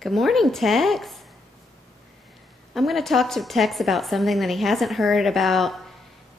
Good morning, Tex. I'm going to talk to Tex about something that he hasn't heard about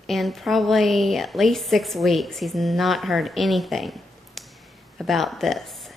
in probably at least six weeks. He's not heard anything about this.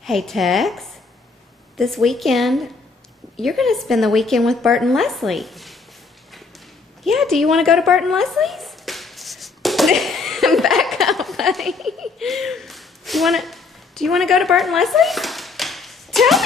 Hey, Tex, this weekend, you're going to spend the weekend with Bert and Leslie. Yeah, do you want to go to Bert and Leslie's? Back up, buddy. Do you want to? Do you want to go to Bert and Leslie's?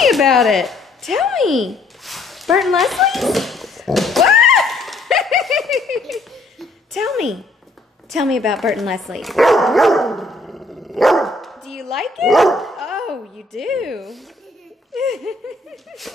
Me about it. Tell me. Bert and Leslie's? Tell me. Tell me about Bert and Leslie. Do you like it? Oh, you do.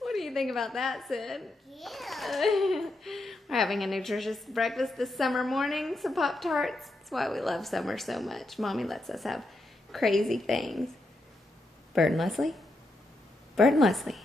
what do you think about that, Sid? Yeah. We're having a nutritious breakfast this summer morning, some Pop Tarts. That's why we love summer so much. Mommy lets us have crazy things. Bert and Leslie? Bert and Leslie.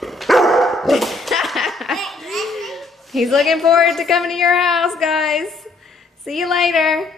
He's looking forward to coming to your house, guys. See you later.